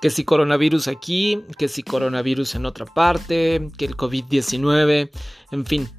Que si coronavirus aquí, que si coronavirus en otra parte, que el COVID-19, en fin.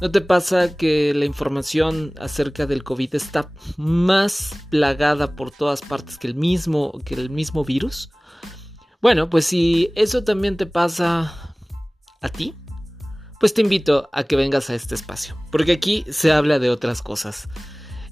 ¿No te pasa que la información acerca del COVID está más plagada por todas partes que el mismo, que el mismo virus? Bueno, pues si eso también te pasa a ti, pues te invito a que vengas a este espacio, porque aquí se habla de otras cosas.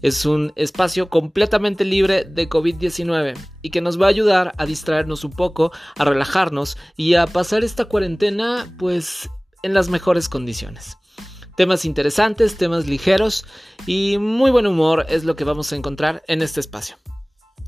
Es un espacio completamente libre de COVID-19 y que nos va a ayudar a distraernos un poco, a relajarnos y a pasar esta cuarentena pues en las mejores condiciones. Temas interesantes, temas ligeros y muy buen humor es lo que vamos a encontrar en este espacio.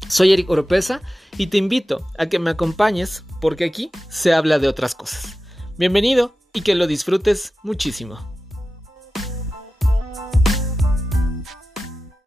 Soy Eric Oropesa y te invito a que me acompañes porque aquí se habla de otras cosas. Bienvenido y que lo disfrutes muchísimo.